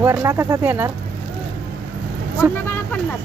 वरणा कसा बाळा पन्नास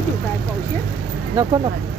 देऊ काय पावशे नको नको.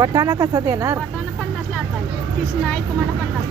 वटाणा कसा देणार? पन्नास नाही तुम्हाला पन्नास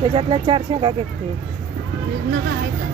त्याच्यातल्या चार शेंगा घेते नग आहे का?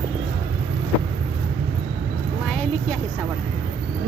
आहे सावड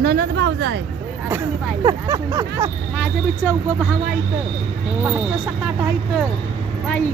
ननद भाऊजा आहे. माझं बी चौघ भाव आहे इथं बहात्तर सात आठ आहे इथं बाई.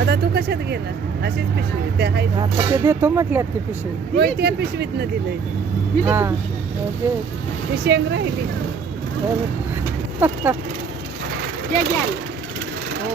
आता तू कशात घेणार? अशीच पिशवी त्या हाय आता ते देतो म्हटल्यात की पिशवी. होय त्या पिशवीतनं दिलंय दिली हा. ते- शेंग राहिली घ्या घ्या हो.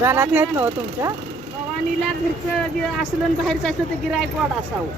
रानात आहेत ना हो तुमच्या? भवानीला घरचं गे- असलं आणि बाहेरचं असलं तर गिरायक वाढ असावं.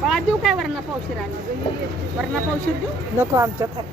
बाळा देऊ काय वरणा पावशीर आणि वरणा पावशीर देऊ? नको आमच्यात. आहे.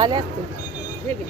आले असते हे घ्या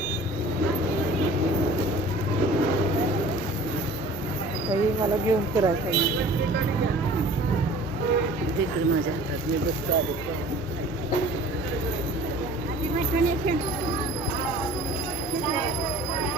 काही मला घेऊन फिरायचं आहे. तिकडे माझ्या हातात. मी बसतो आधी. ती मैत्रिणी एक खेळ.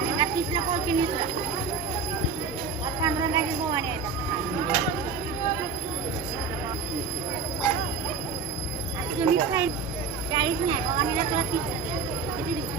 एका तीसला पोळकी नीसला. पांडुरंगाची भवानी आहे आता. तुम्ही काय चाळीस नाही भवानीला तुला तीस किती देऊ?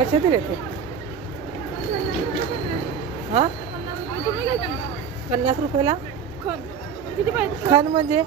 कसे दिले ते हा? पन्नास रुपयाला? खन म्हणजे?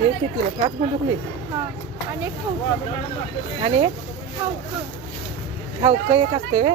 हे किती पाच पण हा आणि? आणि ठाऊक एक असते वे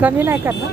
कमी नाही करणार.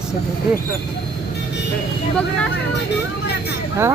असं दे हा?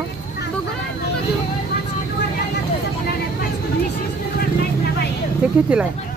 ते कितीला आहे?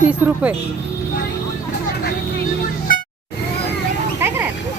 तीस रुपये.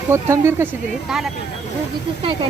कोथंबीर कशी दिली? काय काय?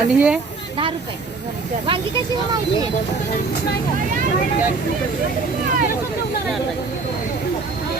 आणि हे? दहा रुपये. वांगी कशी माहिती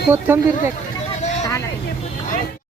कोथंबीर देख